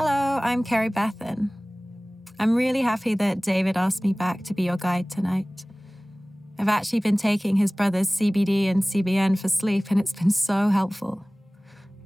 Hello, I'm Carrie Bethan. I'm really happy that David asked me back to be your guide tonight. I've actually been taking his brother's CBD and CBN for sleep, and it's been so helpful.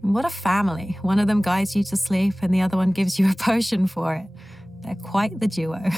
What a family. One of them guides you to sleep, and the other one gives you a potion for it. They're quite the duo.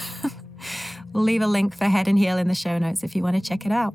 we'll leave a link for Head and Heel in the show notes if you want to check it out.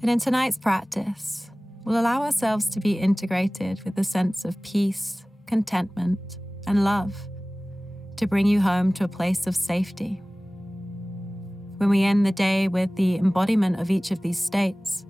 But in tonight's practice, we'll allow ourselves to be integrated with the sense of peace, contentment, and love to bring you home to a place of safety. When we end the day with the embodiment of each of these states,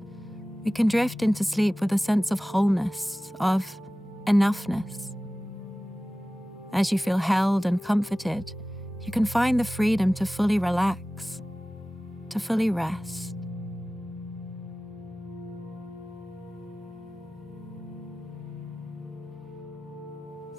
we can drift into sleep with a sense of wholeness, of enoughness. As you feel held and comforted, you can find the freedom to fully relax, to fully rest.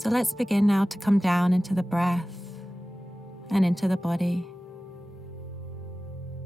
So let's begin now to come down into the breath and into the body,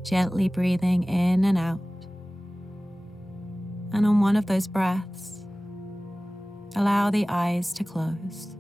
gently breathing in and out. And on one of those breaths, allow the eyes to close.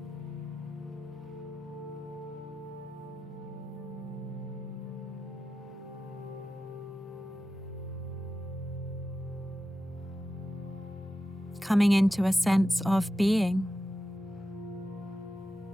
Coming into a sense of being,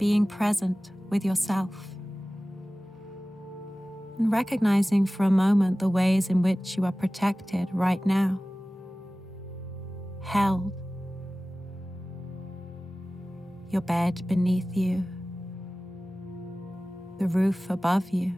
being present with yourself. And recognizing for a moment the ways in which you are protected right now, held, your bed beneath you, the roof above you,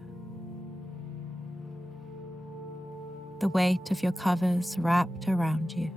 the weight of your covers wrapped around you.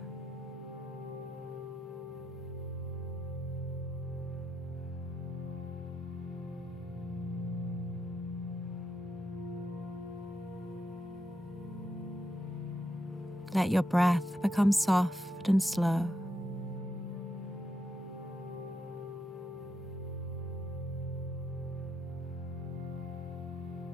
Let your breath become soft and slow.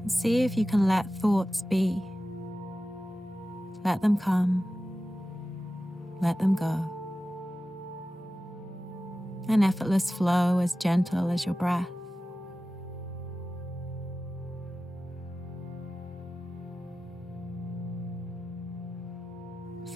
And see if you can let thoughts be. Let them come. Let them go. An effortless flow as gentle as your breath.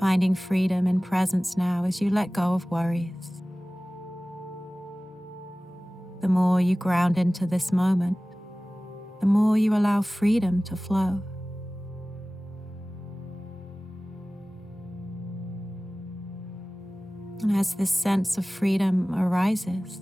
Finding freedom and presence now as you let go of worries. The more you ground into this moment, the more you allow freedom to flow. And as this sense of freedom arises,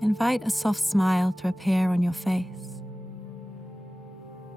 invite a soft smile to appear on your face.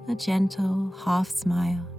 A gentle half smile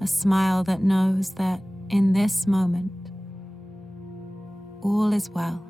a smile that knows that in this moment, all is well,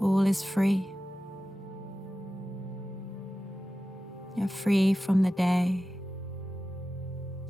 all is free. You're free from the day,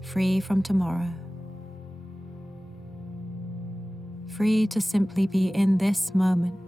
free from tomorrow, free to simply be in this moment,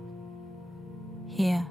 here,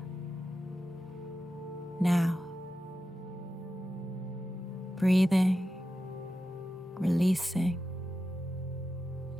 breathing, releasing,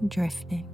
drifting.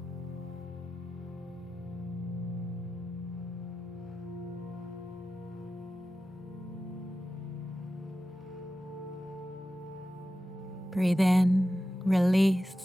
Breathe in, release,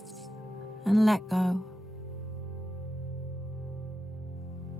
and let go.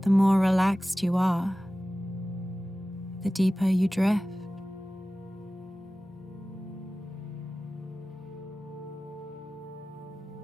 The more relaxed you are, the deeper you drift.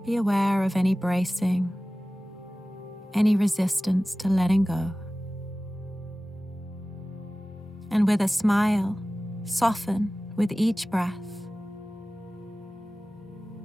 Be aware of any bracing, any resistance to letting go. And with a smile, soften with each breath,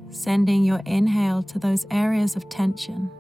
sending your inhale to those areas of tension,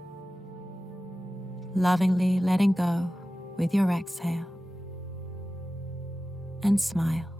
lovingly letting go with your exhale, and smile.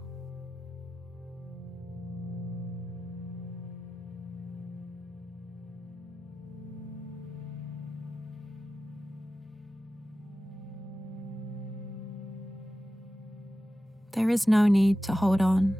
There is no need to hold on.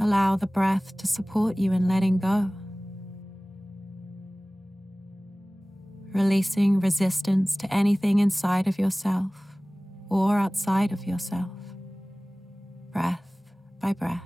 Allow the breath to support you in letting go. releasing resistance to anything inside of yourself or outside of yourself, breath by breath.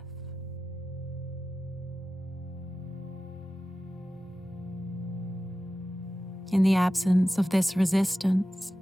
In the absence of this resistance,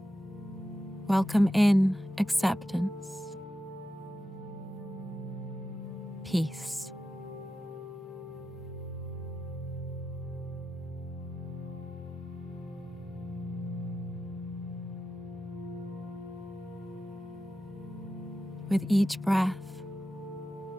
welcome in acceptance, peace. With each breath,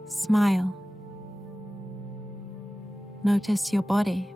smile. Notice your body.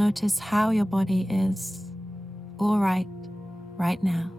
Notice how your body is all right right now.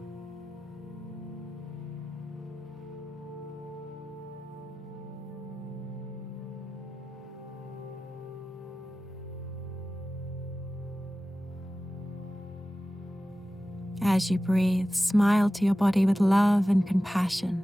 As you breathe, smile to your body with love and compassion.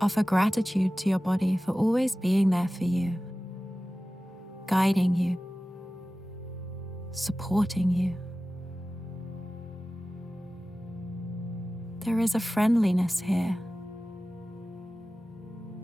Offer gratitude to your body for always being there for you guiding you, supporting you. There is a friendliness here.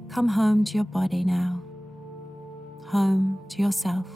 Come home to your body now, home to yourself.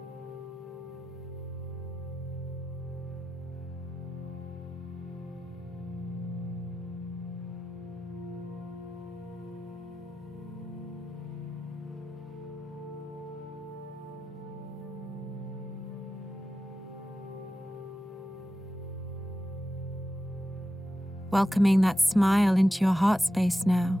Welcoming that smile into your heart space now.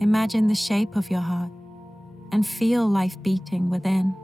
Imagine the shape of your heart and feel life beating within.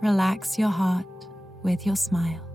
Relax your heart with your smile.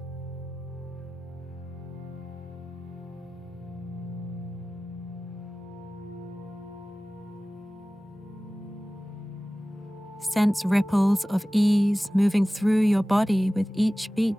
Sense ripples of ease moving through your body with each beat.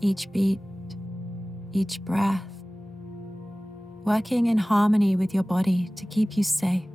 Each beat, each breath, working in harmony with your body to keep you safe.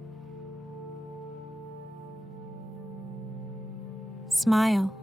Smile.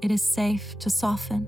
It is safe to soften.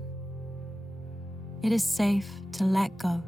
It is safe to let go.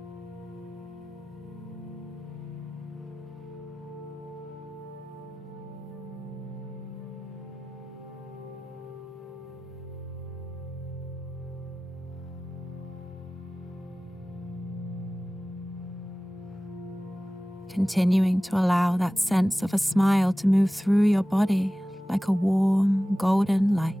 Continuing to allow that sense of a smile to move through your body like a warm golden light,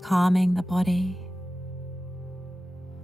calming the body,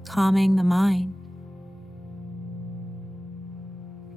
calming the mind,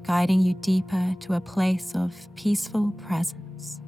guiding you deeper to a place of peaceful presence.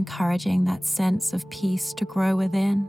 Encouraging that sense of peace to grow within.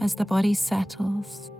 As the body settles,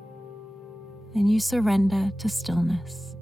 then you surrender to stillness.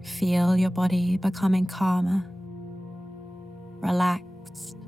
Feel your body becoming calmer, relaxed,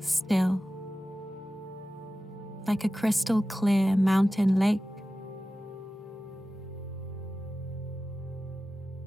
still, like a crystal clear mountain lake.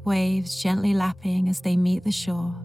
Waves gently lapping as they meet the shore,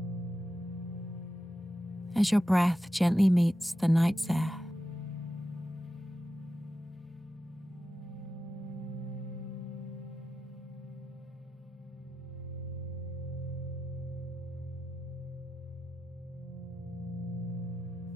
as your breath gently meets the night's air.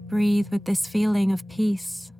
Breathe with this feeling of peace.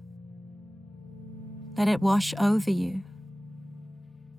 Let it wash over you,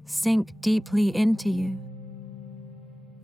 sink deeply into you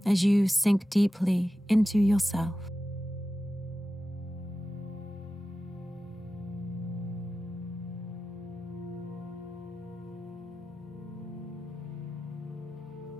as you sink deeply into yourself.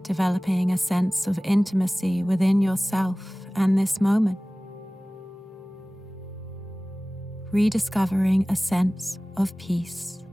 developing a sense of intimacy within yourself and this moment. Rediscovering a sense of peace.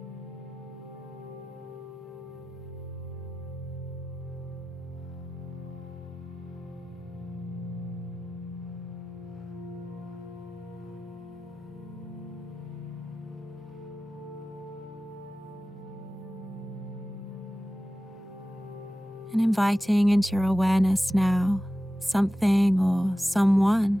And inviting into your awareness now something or someone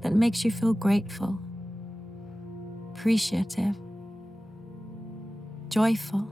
that makes you feel grateful, appreciative, joyful.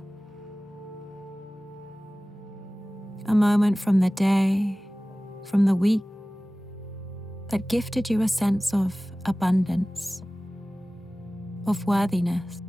A moment from the day, from the week, that gifted you a sense of abundance, of worthiness.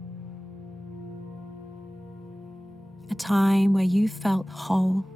A time where you felt whole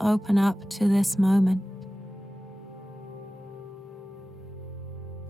open up to this moment.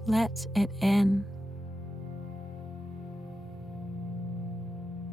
Let it in.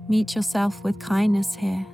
Meet yourself with kindness here.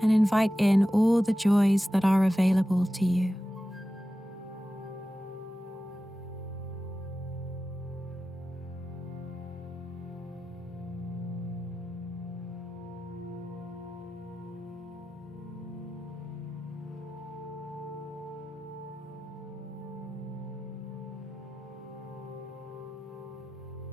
And invite in all the joys that are available to you.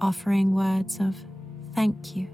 Offering words of thank you,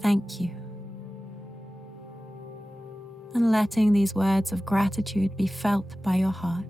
thank you, and letting these words of gratitude be felt by your heart.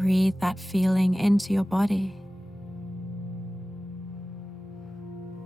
Breathe that feeling into your body.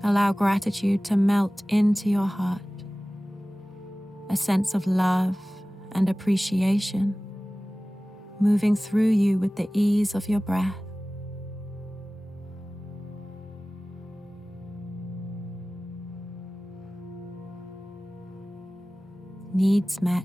Allow gratitude to melt into your heart, a sense of love and appreciation moving through you with the ease of your breath. Needs met.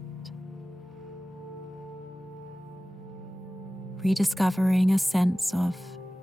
Rediscovering a sense of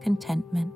contentment.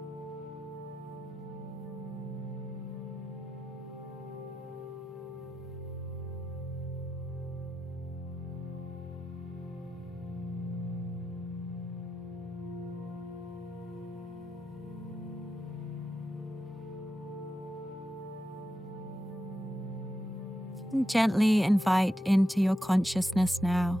And gently invite into your consciousness now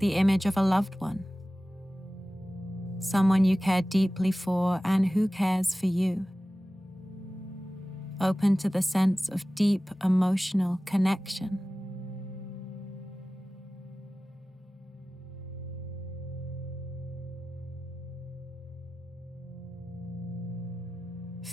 the image of a loved one, someone you care deeply for and who cares for you. Open to the sense of deep emotional connection.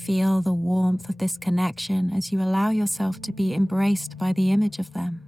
Feel the warmth of this connection as you allow yourself to be embraced by the image of them.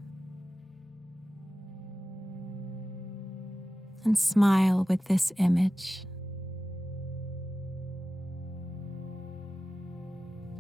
And smile with this image.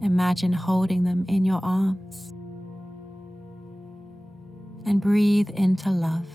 Imagine holding them in your arms. And breathe into love.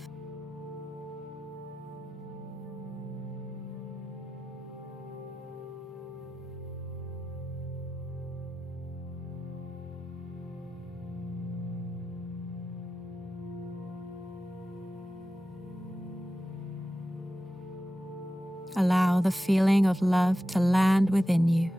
Allow the feeling of love to land within you.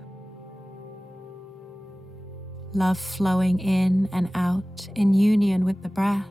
Love flowing in and out in union with the breath.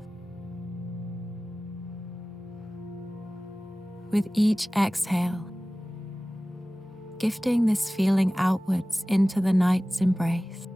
With each exhale, gifting this feeling outwards into the night's embrace.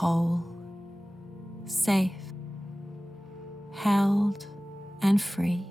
Whole, safe, held, and free.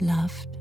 Loved.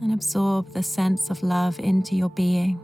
and absorb the sense of love into your being,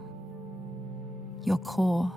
your core.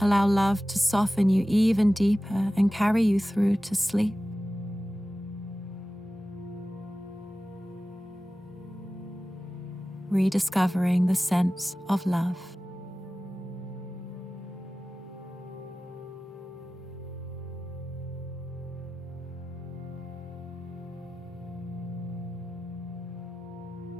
Allow love to soften you even deeper and carry you through to sleep. Rediscovering the sense of love.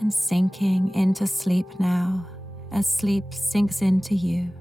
And sinking into sleep now as sleep sinks into you.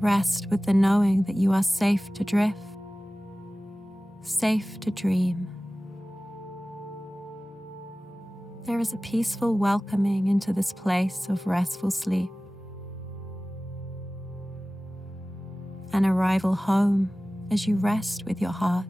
Rest with the knowing that you are safe to drift, safe to dream. There is a peaceful welcoming into this place of restful sleep. An arrival home as you rest with your heart.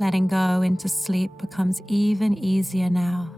Letting go into sleep becomes even easier now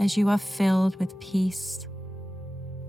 as you are filled with peace,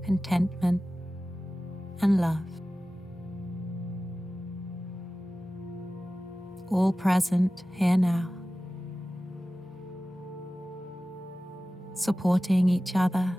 contentment, and love. All present here now. Supporting each other,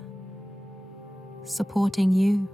supporting you.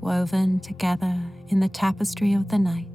Woven together in the tapestry of the night.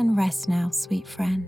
And rest now, sweet friend.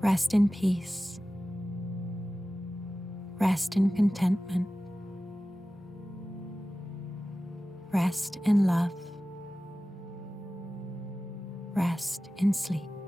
Rest in peace. Rest in contentment. Rest in love. Rest in sleep.